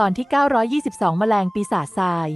ตอนที่ 922 แมลงปีศาจทราย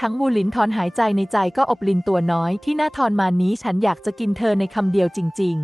ทั้งบูลินถอนหายใจในใจก็อบลินตัวน้อยที่หน้าทอนมานี้ฉันอยากจะกินเธอในคำเดียวจริง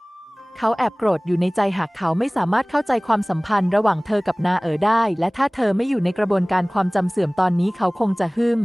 ๆ เขาแอบโกรธอยู่ในใจหากเขาไม่สามารถเข้าใจความสัมพันธ์ระหว่างเธอกับนาเอ๋อได้ และถ้าเธอไม่อยู่ในกระบวนการความจำเสื่อมตอนนี้เขาคงจะหึ่ม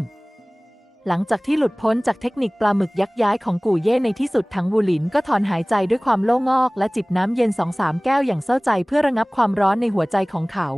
หลังจากที่หลุดพ้นจากเทคนิคปลาหมึกยักย้ายของกู่เย่ในที่สุดทั้งบูหลินก็ถอนหายใจด้วยความโล่งอก และจิบน้ำเย็นสองสามแก้วอย่างเศร้าใจเพื่อระงับความร้อนในหัวใจของเขา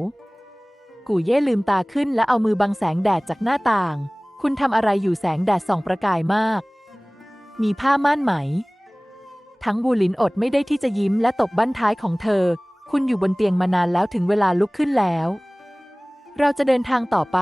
กู่เย่ลืมตาขึ้นและเอามือบังแสงแดดจากหน้าต่าง คุณทำอะไรอยู่แสงแดดส่องประกายมาก มีผ้าม่านไหม ทั้งบูหลินอดไม่ได้ที่จะยิ้มและตบบั้นท้ายของเธอ คุณอยู่บนเตียงมานานแล้วถึงเวลาลุกขึ้นแล้ว เราจะเดินทางต่อไป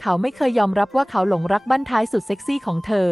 เขาไม่เคยยอมรับว่าเขาหลงรักบั้นท้ายสุดเซ็กซี่ของเธอ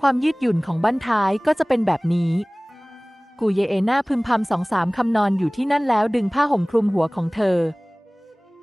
ความยืดหยุ่นของบั้นท้ายก็จะเป็นแบบนี้กูเยเอน่าพึมพำสองสามคำนอนอยู่ที่นั่นแล้วดึงผ้าห่มคลุมหัวของเธอ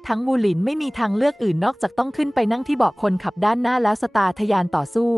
ทั้งบูหลินไม่มีทางเลือกอื่นนอกจากต้องขึ้นไปนั่งที่เบาะคนขับด้านหน้าแล้วสตาร์ทะยานต่อสู้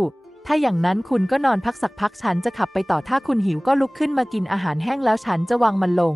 ถ้าอย่างนั้นคุณก็นอนพักสักพักฉันจะขับไปต่อถ้าคุณหิวก็ลุกขึ้นมากินอาหารแห้งแล้วฉันจะวางมันลง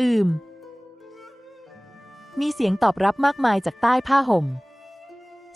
อืม มีเสียงตอบรับมากมายจากใต้ผ้าห่ม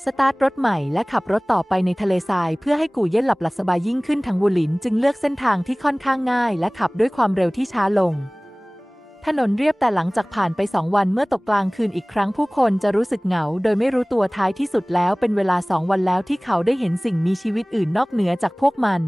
สตาร์ทรถใหม่และขับรถต่อไปในทะเลทรายเพื่อให้กูเย็นหลับหลับสบายยิ่งขึ้นทางวูหลิน จึงเลือกเส้นทางที่ค่อนข้างง่าย และขับด้วยความเร็วที่ช้าลง ถนนเรียบแต่หลังจากผ่านไปสองวันเมื่อตกกลางคืนอีกครั้งผู้คนจะรู้สึกเหงา โดยไม่รู้ตัวท้ายที่สุดแล้วเป็นเวลาสองวันแล้วที่เขาได้เห็นสิ่งมีชีวิตอื่นนอกเหนือจากพวกมัน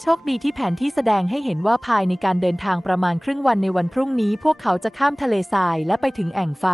โชคดีที่แผนที่แสดงให้เห็นว่าภายในการเดินทางประมาณครึ่งวันในวันพรุ่งนี้ พวกเขาจะข้ามทะเลทรายและไปถึงแอ่งไฟ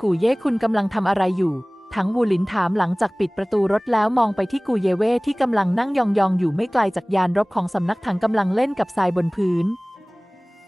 กูเย่คุณกำลังทำอะไรอยู่ ทั้งวูลินถามหลังจากปิดประตูรถแล้วมองไปที่กูเยเว่ที่กำลังนั่งยองๆอยู่ไม่ไกลจากยานรบของสำนักถังกำลังเล่นกับทรายบนพื้น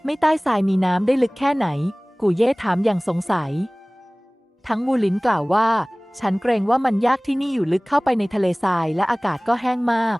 ไม่ใต้ทรายมีน้ำได้ลึกแค่ไหน กูเย่ถามอย่างสงสัย ทั้งวูลินกล่าวว่า ฉันเกรงว่ามันยากที่นี่อยู่ลึกเข้าไปในทะเลทรายและอากาศก็แห้งมาก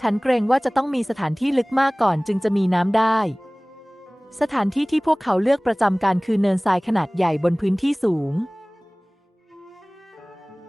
ฉันเกรงว่าจะต้องมีสถานที่ลึกมากก่อนจึงจะมีน้ำได้ สถานที่ที่พวกเขาเลือกประจำการคือเนินทรายขนาดใหญ่บนพื้นที่สูง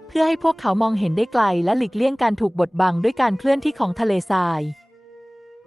เพื่อให้พวกเขามองเห็นได้ไกลและหลีกเลี่ยงการถูกบดบังด้วยการเคลื่อนที่ของทะเลทราย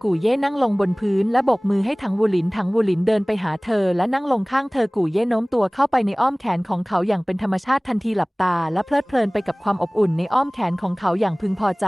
กูเย่นั่งลงบนพื้นและโบกมือให้ถังวูหลินถังวูหลินเดินไปหาเธอ และนั่งลงข้างเธอกูเย่โน้มตัวเข้าไปในอ้อมแขนของเขาอย่างเป็นธรรมชาติทันทีหลับตา และเพลิดเพลินไปกับความอบอุ่นในอ้อมแขนของเขาอย่างพึงพอใจ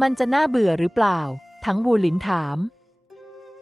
มันจะน่าเบื่อหรือเปล่าทังวูหลินถาม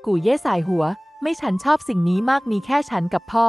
กูเย่สายหัว ไม่ฉันชอบสิ่งนี้มากมีแค่ฉันกับพ่อ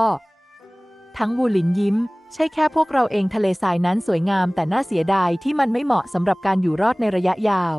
ทั้งวูหลินยิ้ม ใช่แค่พวกเราเองทะเลทรายนั้นสวยงาม แต่น่าเสียดายที่มันไม่เหมาะสำหรับการอยู่รอดในระยะยาว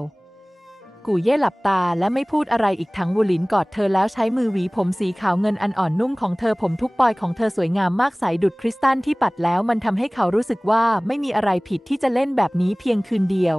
กูเย่หลับตาและไม่พูดอะไรอีกทั้งวูหลินกอดเธอแล้วใช้มือหวีผมสีขาวเงินอันอ่อนนุ่มของเธอผมทุกปลอยของเธอสวยงามมากใสดุดคริสตัลที่ปัดแล้วมันทำให้เขารู้สึกว่าไม่มีอะไรผิดที่จะเล่นแบบนี้เพียงคืนเดียว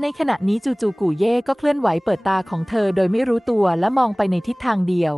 ในขณะนี้จูจูกูเย่ก็เคลื่อนไหวเปิดตาของเธอโดยไม่รู้ตัวและมองไปในทิศทางเดียว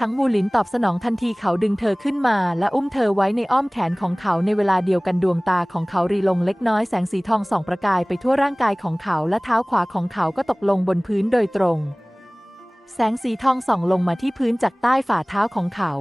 ทั้งมูหลินตอบสนองทันทีเขาดึงเธอขึ้นมาและอุ้มเธอไว้ในอ้อมแขนของเขาในเวลาเดียวกันดวงตาของเขารีลงเล็กน้อยแสงสีทองส่องประกายไปทั่วร่างกายของเขาและเท้าขวาของเขาก็ตกลงบนพื้นโดยตรง แสงสีทองส่องลงมาที่พื้นจากใต้ฝ่าเท้าของเขา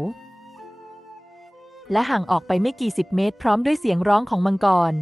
และห่างออกไปไม่กี่สิบเมตร พร้อมด้วยเสียงร้องของมังกร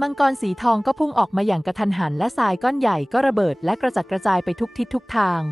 มังกรสีทองก็พุ่งออกมาอย่างกระทันหันและทรายก้อนใหญ่ก็ระเบิดและกระจัดกระจายไปทุกทิศทุกทาง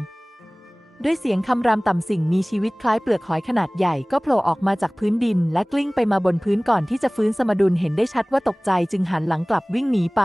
ด้วยเสียงคำรามต่ำสิ่งมีชีวิตคล้ายเปลือกหอยขนาดใหญ่ก็โผล่ออกมาจากพื้นดิน และกลิ้งไปมาบนพื้นก่อนที่จะฟื้นสมดุลเห็นได้ชัดว่าตกใจจึงหันหลังกลับวิ่งหนีไป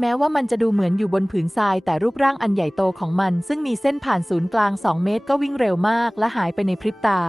แม้ว่ามันจะดูเหมือนอยู่บนผืนทรายแต่รูปร่างอันใหญ่โตของมัน ซึ่งมีเส้นผ่านศูนย์กลาง 2 เมตรก็วิ่งเร็วมากและหายไปในพริบตา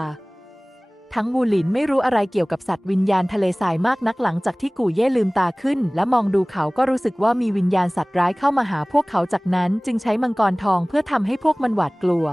ทั้งวูหลินไม่รู้อะไรเกี่ยวกับสัตว์วิญญาณทะเลทรายมากนักหลังจากที่กูเย่ลืมตาขึ้น และมองดูเขาก็รู้สึกว่ามีวิญญาณสัตว์ร้ายเข้ามาหาพวกเขาจากนั้น จึงใช้มังกรทองเพื่อทำให้พวกมันหวาดกลัว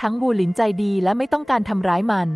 ทั้งบูหลินใจดีและไม่ต้องการทำร้ายมัน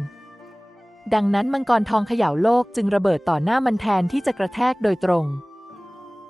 ดังนั้นมังกรทองเขย่าโลกจึงระเบิดต่อหน้ามันแทนที่จะกระแทกโดยตรง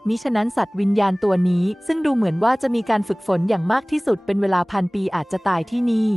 มิฉะนั้นสัตว์วิญญาณตัวนี้ ซึ่งดูเหมือนว่าจะมีการฝึกฝนอย่างมากที่สุดเป็นเวลาพันปีอาจจะตายที่นี่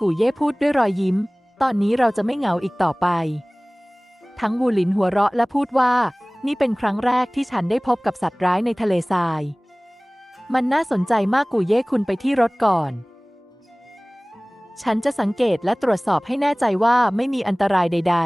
กูเย่พูดด้วยรอยยิ้ม ตอนนี้เราจะไม่เหงาอีกต่อไป ทั้งบูหลินหัวเราะและพูดว่า นี่เป็นครั้งแรกที่ฉันได้พบกับสัตว์ร้ายในทะเลทราย มันน่าสนใจมากกูเย่คุณไปที่รถก่อน ฉันจะสังเกตและตรวจสอบให้แน่ใจว่าไม่มีอันตรายใด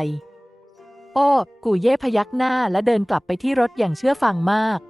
ๆ โอ้กูเย่พยักหน้าและเดินกลับไปที่รถอย่างเชื่อฟังมาก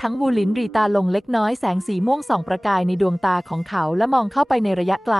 ทั้งบูหลินรีตาลงเล็กน้อยแสงสีม่วงส่องประกายในดวงตาของเขาและมองเข้าไปในระยะไกล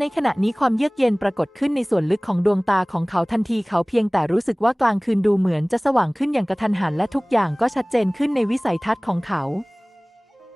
ในขณะนี้ความเยือกเย็นปรากฏขึ้นในส่วนลึกของดวงตาของเขาทันทีเขาเพียงแต่รู้สึกว่ากลางคืนดูเหมือนจะสว่างขึ้นอย่างกระทันหันและทุกอย่างก็ชัดเจนขึ้นในวิสัยทัศน์ของเขา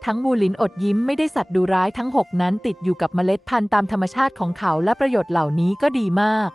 ทั้งบูลินอดยิ้มไม่ได้สัตว์ดูร้ายทั้งหกนั้นติดอยู่กับเมล็ดพันธุ์ตามธรรมชาติของเขาและประโยชน์เหล่านี้ก็ดีมาก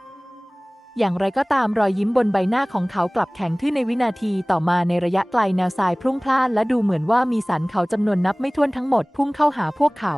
อย่างไรก็ตามรอยยิ้มบนใบหน้าของเขากลับแข็งทื่อในวินาทีต่อมาในระยะไกลแนวทรายพรุ่งพล่านและดูเหมือนว่ามีสันเขาจำนวนนับไม่ถ้วนทั้งหมดพุ่งเข้าหาพวกเขา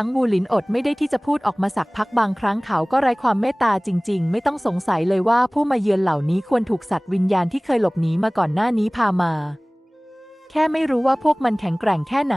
ทั้งบูหลินอดไม่ได้ที่จะพูดออกมาสักพักบางครั้งเขาก็ไร้ความเมตตาจริง ๆ ไม่ต้องสงสัยเลยว่าผู้มาเยือนเหล่านี้ควรถูกสัตว์วิญญาณที่เคยหลบหนีมาก่อนหน้านี้พามา แค่ไม่รู้ว่าพวกมันแข็งแกร่งแค่ไหน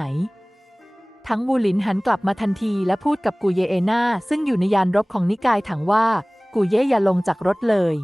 ทั้งบูหลินหันกลับมาทันทีและพูดกับกูเยเอนาซึ่งอยู่ในยานรบของนิกายถังว่า กูเย่อย่าลงจากรถเลย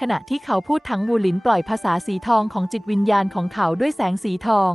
ขณะที่เขาพูดทั้งบูหลินปล่อยภาษาสีทองของจิตวิญญาณของเขาด้วยแสงสีทอง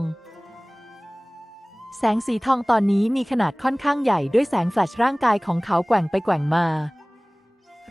แสงสีทองตอนนี้มีขนาดค่อนข้างใหญ่ด้วยแสงแฟลชร่างกายของเขาแกว่งไปแกว่งมา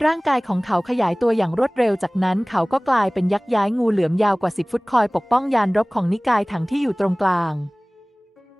ร่างกายของเขาขยายตัวอย่างรวดเร็วจากนั้นเขาก็กลายเป็นยักษ์ย้ายงูเหลือมยาวกว่า10ฟุตคอยปกป้องยานรบของนิกายถังที่อยู่ตรงกลาง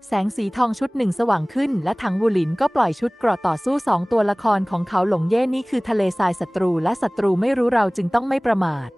แสงสีทองชุดหนึ่งสว่างขึ้น และถังวูหลินก็ปล่อยชุดเกราะต่อสู้สองตัวละครของเขาหลงเย่นี่คือทะเลทรายศัตรูและศัตรูไม่รู้เราจึงต้องไม่ประมาท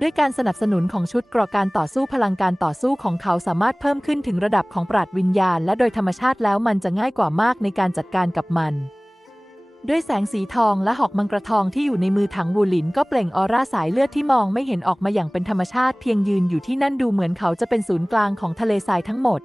ด้วยการสนับสนุนของชุดเกราะการต่อสู้พลังการต่อสู้ของเขาสามารถเพิ่มขึ้นถึงระดับของปราดวิญญาณ และโดยธรรมชาติแล้วมันจะง่ายกว่ามากในการจัดการกับมัน ด้วยแสงสีทองและหอกมังกรทองที่อยู่ในมือถังวูหลิน ก็เปล่งออร่าสายเลือดที่มองไม่เห็นออกมาอย่างเป็นธรรมชาติเพียงยืนอยู่ที่นั่นดูเหมือนเขาจะเป็นศูนย์กลางของทะเลทรายทั้งหมด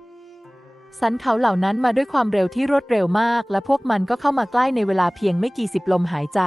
สันเขาเหล่านั้นมาด้วยความเร็วที่รวดเร็วมาก และพวกมันก็เข้ามาใกล้ในเวลาเพียงไม่กี่สิบลมหายใจ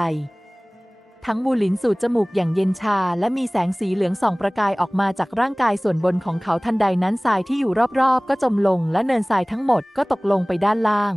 ทั้งบูหลินสูดจมูกอย่างเย็นชา และมีแสงสีเหลืองส่องประกายออกมาจากร่างกายส่วนบนของเขาทันใดนั้นทรายที่อยู่รอบๆ ก็จมลง และเนินทรายทั้งหมดก็ตกลงไปด้านล่าง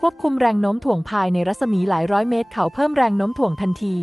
ควบคุมแรงโน้มถ่วงภายในรัศมีหลายร้อยเมตร เขาเพิ่มแรงโน้มถ่วงทันที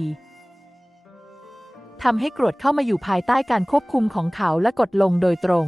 ทำให้กรวดเข้ามาอยู่ภายใต้การควบคุมของเขาและกดลงโดยตรง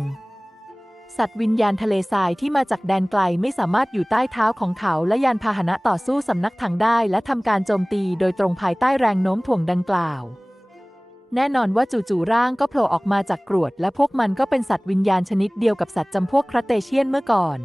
สัตว์วิญญาณทะเลทรายที่มาจากแดนไกลไม่สามารถอยู่ใต้เท้าของเขาและยานพาหนะต่อสู้สำนักถังได้ และทำการโจมตีโดยตรงภายใต้แรงโน้มถ่วงดังกล่าว แน่นอนว่าจู่ๆร่างก็โผล่ออกมาจากกรวด และพวกมันก็เป็นสัตว์วิญญาณชนิดเดียวกับสัตว์จำพวกคราเตเชียนเมื่อก่อน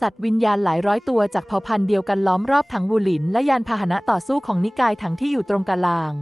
สัตว์วิญญาณหลายร้อยตัวจากเผ่าพันธุ์เดียวกันล้อมรอบถังวูหลิน และยานพาหนะต่อสู้ของนิกายถังที่อยู่ตรงกลาง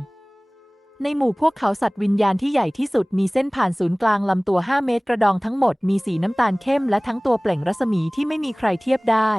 ในหมู่พวกเขาสัตว์วิญญาณที่ใหญ่ที่สุดมีเส้นผ่านศูนย์กลางลำตัว 5 เมตร กระดองทั้งหมดมีสีน้ำตาลเข้มและทั้งตัวเปล่งรัศมีที่ไม่มีใครเทียบได้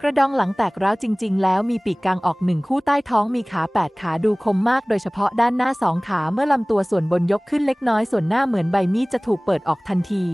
กระดองหลังแตกร้าวจริง ๆ แล้วมีปีกกลางออกหนึ่งคู่ใต้ท้องมีขา 8 ขาดูคมมาก โดยเฉพาะด้านหน้าสองขาเมื่อลำตัวส่วนบนยกขึ้นเล็กน้อยส่วนหน้าเหมือนใบมีดจะถูกเปิดออกทันที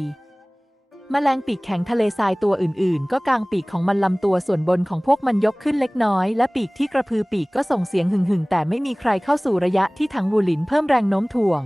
มแมลงปีกแข็งทะเลทรายตัวอื่นๆ ก็กางปีกของมันลำตัวส่วนบนของพวกมันยกขึ้นเล็กน้อย และปีกที่กระพือปีกก็ส่งเสียงหึ่งๆ แต่ไม่มีใครเข้าสู่ระยะที่ถังวูหลินเพิ่มแรงโน้มถ่วง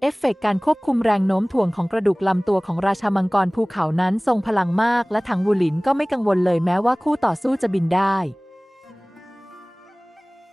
เอฟเฟกต์การควบคุมแรงโน้มถ่วงของกระดูกลำตัวของราชามังกรภูเขานั้นทรงพลังมาก และถังวูหลินก็ไม่กังวลเลยแม้ว่าคู่ต่อสู้จะบินได้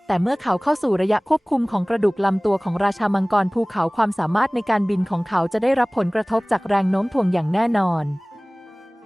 แต่เมื่อเขาเข้าสู่ระยะควบคุมของกระดูกลำตัวของราชามังกรภูเขาความสามารถในการบินของเขาจะได้รับผลกระทบจากแรงโน้มถ่วงอย่างแน่นอน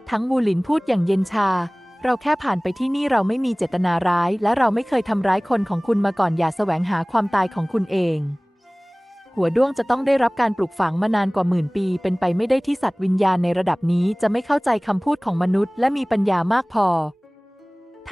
ทั้งวูหลินพูดอย่างเย็นชา เราแค่ผ่านไปที่นี่เราไม่มีเจตนาร้าย และเราไม่เคยทำร้ายคนของคุณมาก่อนอย่าแสวงหาความตายของคุณเอง หัวด้วงจะต้องได้รับการปลูกฝังมานานกว่าหมื่นปี เป็นไปไม่ได้ที่สัตว์วิญญาณในระดับนี้จะไม่เข้าใจคำพูดของมนุษย์ และมีปัญญามากพอ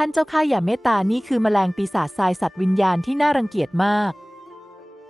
ท่านเจ้าข้าอย่าเมตตานี่คือแมลงปีศาจทรายสัตว์วิญญาณที่น่ารังเกียจมาก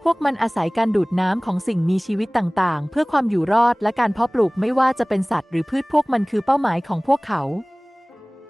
พวกมันอาศัยการดูดน้ำของสิ่งมีชีวิตต่างๆ เพื่อความอยู่รอดและการเพาะปลูกไม่ว่าจะเป็นสัตว์หรือพืชพวกมันคือเป้าหมายของพวกเขา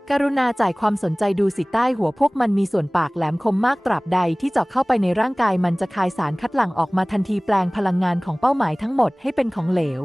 การุณาจ่ายความสนใจดูสิใต้หัวพวกมันมีส่วนปากแหลมคมมากตราบใดที่เจาะเข้าไปในร่างกายมันจะคายสารคัดหลั่งออกมาทันทีแปลงพลังงานของเป้าหมายทั้งหมดให้เป็นของเหลว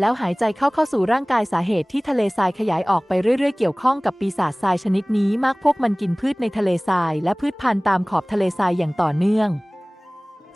แล้วหายใจเข้าเข้าสู่ร่างกายสาเหตุที่ทะเลทรายขยายออกไปเรื่อยๆ เกี่ยวข้องกับปีศาจทรายชนิดนี้มากพวกมันกินพืชในทะเลทราย และพืชพันธุ์ตามขอบทะเลทรายอย่างต่อเนื่อง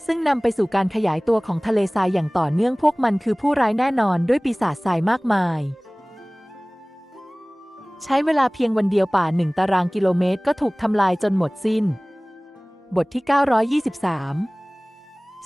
ซึ่งนำไปสู่การขยายตัวของทะเลทรายอย่างต่อเนื่องพวกมันคือผู้ร้ายแน่นอนด้วยปีศาจทรายมากมาย ใช้เวลาเพียงวันเดียวป่าหนึ่งตารางกิโลเมตรก็ถูกทำลายจนหมดสิ้น บทที่ 923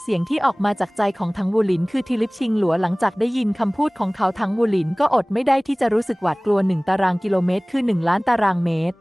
เสียงที่ออกมาจากใจของทังวูหลินคือทิลิปชิงหลัวหลังจากได้ยินคำพูดของเขาทังวูหลินก็อดไม่ได้ที่จะรู้สึกหวาดกลัวหนึ่งตารางกิโลเมตร คือหนึ่งล้านตารางเมตร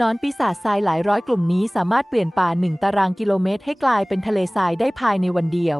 นอนปีศาจทรายหลายร้อยกลุ่มนี้สามารถเปลี่ยนป่าหนึ่งตารางกิโลเมตร ให้กลายเป็นทะเลทรายได้ภายในวันเดียว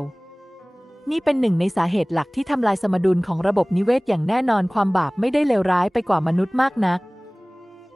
นี่เป็นหนึ่งในสาเหตุหลักที่ทำลายสมดุลของระบบนิเวศอย่างแน่นอนความบาปไม่ได้เลวร้ายไปกว่ามนุษย์มากนัก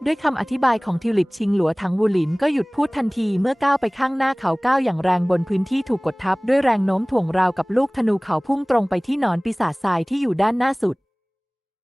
ด้วยคำอธิบายของทิวลิปชิงหลัวถังวูหลินก็หยุดพูดทันทีเมื่อก้าวไปข้างหน้าเขาก้าวอย่างแรงบนพื้นที่ถูกกดทับด้วยแรงโน้มถ่วงราวกับลูกธนูเขาพุ่งตรงไปที่หนอนปีศาจทรายที่อยู่ด้านหน้าสุด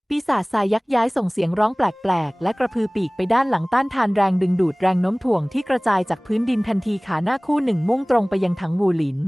ปีศาจทรายยักย้ายส่งเสียงร้องแปลกๆ และกระพือปีกไปด้านหลังต้านทานแรงดึงดูดแรงโน้มถ่วงที่กระจายจากพื้นดินทันทีขาหน้าคู่หนึ่งมุ่งตรงไปยังถังวูหลิน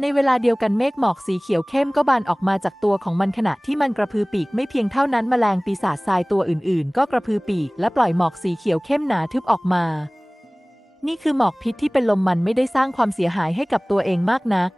ในเวลาเดียวกันเมฆหมอกสีเขียวเข้มก็บานออกมาจากตัวของมันขณะที่มันกระพือปีกไม่เพียงเท่านั้นแมลงปีศาจทรายตัวอื่นๆ ก็กระพือปีกและปล่อยหมอกสีเขียวเข้มหนาทึบออกมา นี่คือหมอกพิษที่เป็นลมมันไม่ได้สร้างความเสียหายให้กับตัวเองมากนัก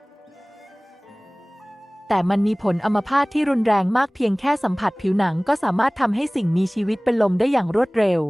แต่มันมีผลอัมพาตที่รุนแรงมากเพียงแค่สัมผัสผิวหนังก็สามารถทำให้สิ่งมีชีวิตเป็นลมได้อย่างรวดเร็ว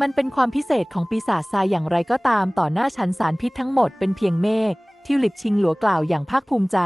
มันเป็นความพิเศษของปีศาจทรายอย่างไรก็ตามต่อหน้าฉันสารพิษทั้งหมดเป็นเพียงเมฆ ทิวลิปชิงหลัวกล่าวอย่างภาคภูมิใจ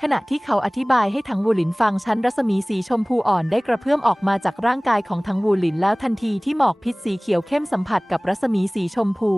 ขณะที่เขาอธิบายให้ทั้งวูหลินฟังชั้นรัศมีสีชมพูอ่อนได้กระเพื่อมออกมาจากร่างกายของทั้งวูหลินแล้วทันทีที่หมอกพิษสีเขียวเข้มสัมผัสกับรัศมีสีชมพู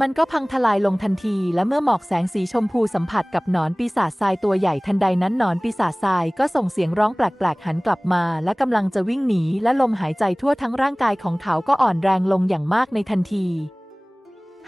มันก็พังทลายลงทันทีและเมื่อหมอกแสงสีชมพูสัมผัสกับหนอนปีศาจทรายตัวใหญ่ทันใดนั้นหนอนปีศาจทรายก็ส่งเสียงร้องแปลกๆหันกลับมา และกำลังจะวิ่งหนีและลมหายใจทั่วทั้งร่างกายของเขาก็อ่อนแรงลงอย่างมากในทันที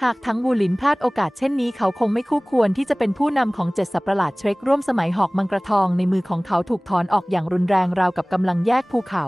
หากทั้งบูหลินพลาดโอกาสเช่นนี้เขาคงไม่คู่ควรที่จะเป็นผู้นำของเจ็ดสัตว์ประหลาดเทรคร่วมสมัยหอกมังกรทองในมือของเขาถูกถอนออกอย่างรุนแรงราวกับกำลังแยกภูเขา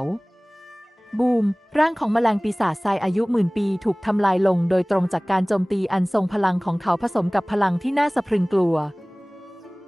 บูม ร่างของแมลงปีศาจทรายอายุหมื่นปีถูกทำลายลงโดยตรงจากการโจมตีอันทรงพลังของเขาผสมกับพลังที่น่าสะพรึงกลัว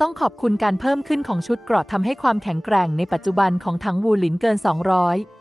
ต้องขอบคุณการเพิ่มขึ้นของชุดเกราะทำให้ความแข็งแกร่งในปัจจุบันของถังวูหลินเกิน 200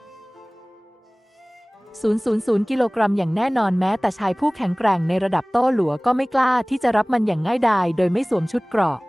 000 กิโลกรัมอย่างแน่นอนแม้แต่ชายผู้แข็งแกร่งในระดับโต้หลัวก็ไม่กล้าที่จะรับมันอย่างง่ายดายโดยไม่สวมชุดเกราะ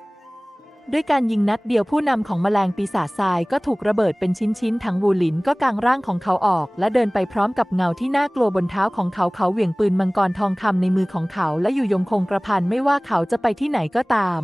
ด้วยการยิงนัดเดียวผู้นำของแมลงปีศาจทรายก็ถูกระเบิดเป็นชิ้นๆทั้งวูหลินก็กางร่างของเขาออก และเดินไปพร้อมกับเงาที่น่ากลัวบนเท้าของเขาเขาเหวี่ยงปืนมังกรทองคำในมือของเขา และอยู่ยงคงกระพันไม่ว่าเขาจะไปที่ไหนก็ตาม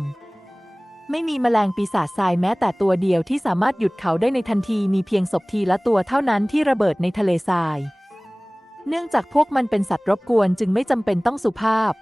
ไม่มีแมลงปีศาจทรายแม้แต่ตัวเดียวที่สามารถหยุดเขาได้ในทันทีมีเพียงศพทีละตัวเท่านั้นที่ระเบิดในทะเลทราย เนื่องจากพวกมันเป็นสัตว์รบกวนจึงไม่จำเป็นต้องสุภาพ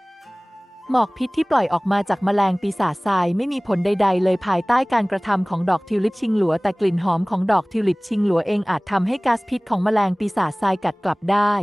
หมอกพิษที่ปล่อยออกมาจากแมลงปีศาจทรายไม่มีผลใด ๆ เลยภายใต้การกระทำของดอกทิวลิปชิงหลัว แต่กลิ่นหอมของดอกทิวลิปชิงหลัวเองอาจทำให้ก๊าซพิษของแมลงปีศาจทรายกัดกลับได้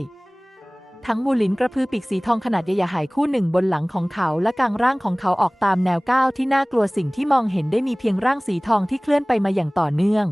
ทั้งบูลินกระพือปีกสีทองขนาดใหญ่หายคู่หนึ่งบนหลังของเขา และกลางร่างของเขาออกตามแนวก้าวที่น่ากลัวสิ่งที่มองเห็นได้มีเพียงร่างสีทองที่เคลื่อนไปมาอย่างต่อเนื่อง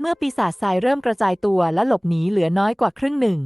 เมื่อปีศาจทรายเริ่มกระจายตัวและหลบหนีเหลือน้อยกว่าครึ่งหนึ่ง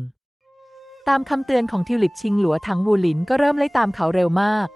ตามคำเตือนของทิวลิปชิงหลัวถังวูหลินก็เริ่มไล่ตามเขาเร็วมาก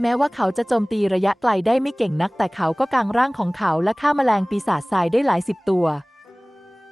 แม้ว่าเขาจะโจมตีระยะไกลได้ไม่เก่งนัก แต่เขาก็กางร่างของเขาและฆ่าแมลงปีศาจทรายได้หลายสิบตัว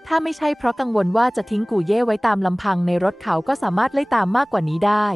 ถ้าไม่ใช่เพราะกังวลว่าจะทิ้งกูเย่ไว้ตามลำพังในรถเขาก็สามารถไล่ตามมากกว่านี้ได้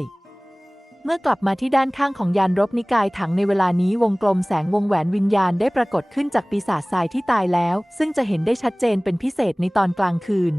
เมื่อกลับมาที่ด้านข้างของยานรบนิกายถังในเวลานี้วงกลมแสงวงแหวนวิญญาณได้ปรากฏขึ้นจากปีศาจทรายที่ตายแล้ว ซึ่งจะเห็นได้ชัดเจนเป็นพิเศษในตอนกลางคืน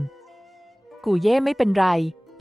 กูเย่ไม่เป็นไร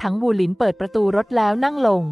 ทั้งบูหลินเปิดประตูรถแล้วนั่งลง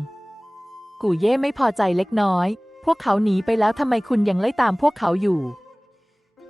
กูเย่ไม่พอใจเล็กน้อย พวกเขาหนีไปแล้วทำไมคุณยังไล่ตามพวกเขาอยู่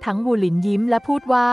ทั้งบูหลินยิ้มและพูดว่า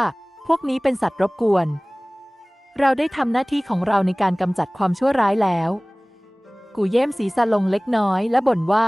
พวกนี้เป็นสัตว์รบกวน เราได้ทำหน้าที่ของเราในการกำจัดความชั่วร้ายแล้ว กูเย่มศีรษะลงเล็กน้อย และบ่นว่า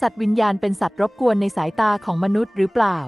สัตว์วิญญาณเป็นสัตว์รบกวนในสายตาของมนุษย์หรือเปล่า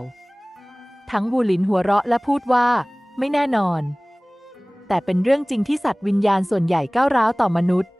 ทั้งบูหลินหัวเราะและพูดว่า ไม่แน่นอน แต่เป็นเรื่องจริงที่สัตว์วิญญาณส่วนใหญ่ก้าวร้าวต่อมนุษย์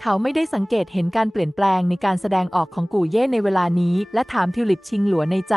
เขาไม่ได้สังเกตเห็นการเปลี่ยนแปลงในการแสดงออกของกูเย่ในเวลานี้ และถามทิวลิปชิงหลัวในใจ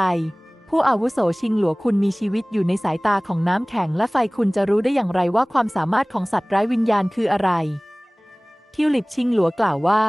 ผู้อาวุโสชิงหลัวคุณมีชีวิตอยู่ในสายตาของน้ำแข็งและไฟคุณจะรู้ได้อย่างไรว่าความสามารถของสัตว์ไร้วิญญาณคืออะไร ทิวลิปชิงหลัวกล่าวว่า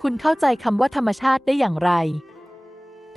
คุณเข้าใจคำว่าธรรมชาติได้อย่างไร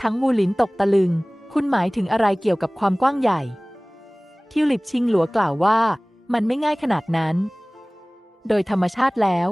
ทั้งมูหลินตกตะลึง คุณหมายถึงอะไรเกี่ยวกับความกว้างใหญ่ ทิวลิปชิงหลัวกล่าวว่า มันไม่ง่ายขนาดนั้น โดยธรรมชาติแล้ว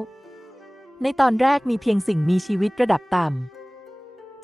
ในตอนแรกมีเพียงสิ่งมีชีวิตระดับต่ำ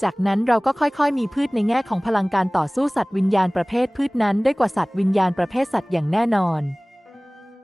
จากนั้นเราก็ค่อยๆ มีพืชในแง่ของพลังการต่อสู้สัตว์วิญญาณประเภทพืชนั้นได้กว่าสัตว์วิญญาณประเภทสัตว์อย่างแน่นอน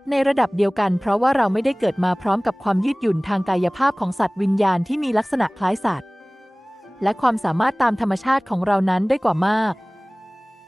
ในระดับเดียวกัน เพราะว่าเราไม่ได้เกิดมาพร้อมกับความยืดหยุ่นทางกายภาพของสัตว์วิญญาณที่มีลักษณะคล้ายสัตว์ และความสามารถตามธรรมชาติของเรานั้นได้กว่ามาก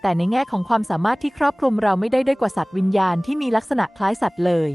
แต่ในแง่ของความสามารถที่ครอบคลุมเราไม่ได้ด้วยกว่าสัตว์วิญญาณที่มีลักษณะคล้ายสัตว์เลย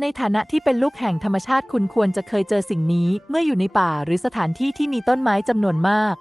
ในฐานะที่เป็นลูกแห่งธรรมชาติคุณควรจะเคยเจอสิ่งนี้เมื่ออยู่ในป่าหรือสถานที่ที่มีต้นไม้จำนวนมาก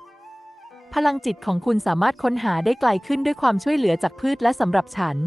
พลังจิตของคุณสามารถค้นหาได้ไกลขึ้นด้วยความช่วยเหลือจากพืชและสำหรับฉัน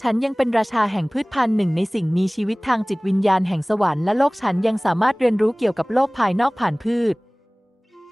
ฉันยังเป็นราชาแห่งพืชพันธุ์หนึ่งในสิ่งมีชีวิตทางจิตวิญญาณแห่งสวรรค์และโลกฉันยังสามารถเรียนรู้เกี่ยวกับโลกภายนอกผ่านพืช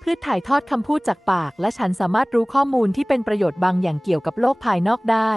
พืชถ่ายทอดคำพูดจากปาก และฉันสามารถรู้ข้อมูลที่เป็นประโยชน์บางอย่างเกี่ยวกับโลกภายนอกได้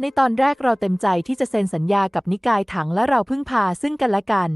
ในตอนแรกเราเต็มใจที่จะเซ็นสัญญากับนิกายถังและเราพึ่งพาซึ่งกันและกัน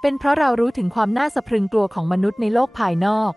เป็นเพราะเรารู้ถึงความน่าสะพรึงกลัวของมนุษย์ในโลกภายนอก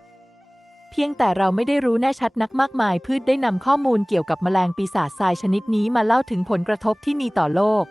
เพียงแต่เราไม่ได้รู้แน่ชัดนักมากมาย พืชได้นำข้อมูลเกี่ยวกับแมลงปีศาจทรายชนิดนี้มาเล่าถึงผลกระทบที่มีต่อโลก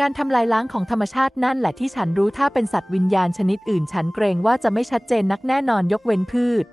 การทำลายล้างของธรรมชาตินั่นแหละที่ฉันรู้ถ้าเป็นสัตว์วิญญาณชนิดอื่น ฉันเกรงว่าจะไม่ชัดเจนนักแน่นอนยกเว้นพืช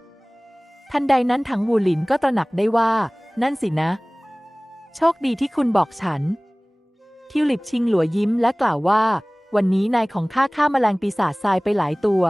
ทันใดนั้นถังวูหลินก็ตระหนักได้ว่า นั่นสินะ โชคดีที่คุณบอกฉัน ทิวลิปชิงหลัวยิ้มและกล่าวว่า วันนี้นายของข้าฆ่าแมลงปีศาจทรายไปหลายตัว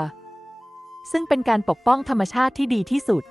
ซึ่งเป็นการปกป้องธรรมชาติที่ดีที่สุด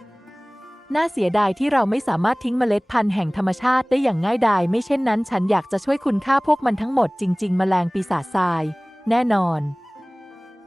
น่าเสียดายที่เราไม่สามารถทิ้งเมล็ดพันธุ์แห่งธรรมชาติได้อย่างง่ายดาย ไม่เช่นนั้น ฉันอยากจะช่วยคุณฆ่าพวกมันทั้งหมดจริง ๆ แมลงปีศาจทราย แน่นอน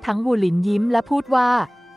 ทั้งวูหลินยิ้มและพูดว่า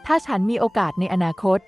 ถ้าฉันมีโอกาสในอนาคต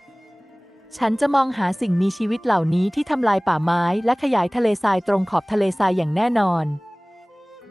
ฉันจะมองหาสิ่งมีชีวิตเหล่านี้ที่ทำลายป่าไม้ และขยายทะเลทรายตรงขอบทะเลทรายอย่างแน่นอน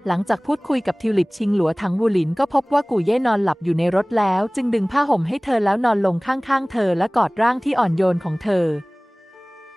หลังจากพูดคุยกับทิวลิปชิงหลัวถังวูหลินก็พบว่ากู่เย่นอนหลับอยู่ในรถแล้ว จึงดึงผ้าห่มให้เธอแล้วนอนลงข้างๆ เธอและกอดร่างที่อ่อนโยนของเธอ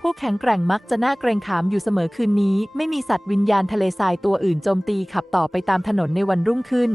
ผู้แข็งแกร่งมักจะน่าเกรงขามอยู่เสมอคืนนี้ ไม่มีสัตว์วิญญาณทะเลทรายตัวอื่นโจมตีขับต่อไปตามถนนในวันรุ่งขึ้น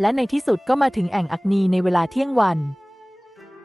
และในที่สุดก็มาถึงแอ่งอักนีในเวลาเที่ยงวัน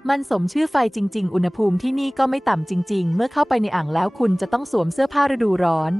มันสมชื่อไฟจริง ๆ อุณหภูมิที่นี่ก็ไม่ต่ำจริง ๆ เมื่อเข้าไปในอ่างแล้วคุณจะต้องสวมเสื้อผ้าฤดูร้อน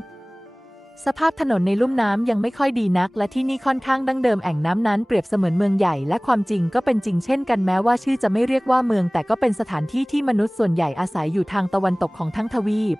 สภาพถนนในลุ่มน้ำยังไม่ค่อยดีนัก และที่นี่ค่อนข้างดั้งเดิมแอ่งน้ำนั้นเปรียบเสมือนเมืองใหญ่ และความจริงก็เป็นจริงเช่นกันแม้ว่าชื่อจะไม่เรียกว่าเมือง แต่ก็เป็นสถานที่ที่มนุษย์ส่วนใหญ่อาศัยอยู่ทางตะวันตกของทั้งทวีป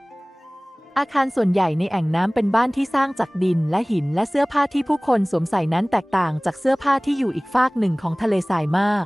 อาคารส่วนใหญ่ในแอ่งน้ำเป็นบ้านที่สร้างจากดินและหิน และเสื้อผ้าที่ผู้คนสวมใส่นั้นแตกต่างจากเสื้อผ้าที่อยู่อีกฟากหนึ่งของทะเลทรายมาก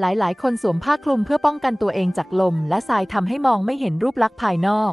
หลาย ๆ คนสวมผ้าคลุมเพื่อป้องกันตัวเองจากลม และทรายทำให้มองไม่เห็นรูปลักษณ์ภายนอก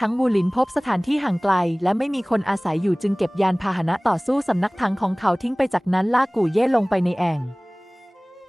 ทั้งบูลินพบสถานที่ห่างไกล และไม่มีคนอาศัยอยู่จึงเก็บยานพาหนะต่อสู้สำนักถังของเขาทิ้งไปจากนั้นลากกูเย่ลงไปในแอ่ง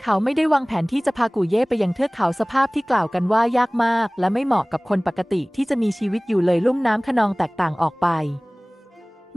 เขาไม่ได้วางแผนที่จะพากูเย่ไปยังเทือกเขาสภาพที่กล่าวกันว่ายากมาก และไม่เหมาะกับคนปกติที่จะมีชีวิตอยู่เลยลุ่มน้ำขนองแตกต่างออกไป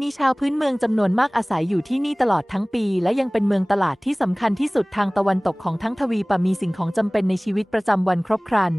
มีชาวพื้นเมืองจำนวนมากอาศัยอยู่ที่นี่ตลอดทั้งปี และยังเป็นเมืองตลาดที่สำคัญที่สุดทางตะวันตกของทั้งทวีปมีสิ่งของจำเป็นในชีวิตประจำวันครบครัน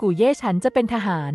กูเย่ฉันจะเป็นทหาร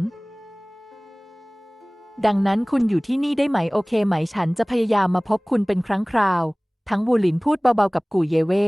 ดังนั้นคุณอยู่ที่นี่ได้ไหมโอเคไหมฉันจะพยายามมาพบคุณเป็นครั้งคราว ทั้งบูหลินพูดเบาๆกับกู่เยเว่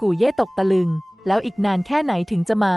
กู่เย่ตกตะลึง แล้วอีกนานแค่ไหนถึงจะมา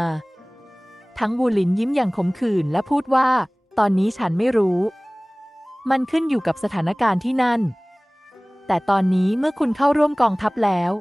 ทั้งบูหลินยิ้มอย่างขมขื่นและพูดว่า ตอนนี้ฉันไม่รู้ มันขึ้นอยู่กับสถานการณ์ที่นั่น แต่ตอนนี้เมื่อคุณเข้าร่วมกองทัพแล้ว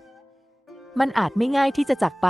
มันอาจไม่ง่ายที่จะจากไป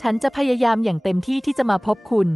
ฉันจะพยายามอย่างเต็มที่ที่จะมาพบคุณ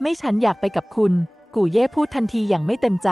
ไม่ฉันอยากไปกับคุณ กู่เย่พูดทันทีอย่างไม่เต็มใจ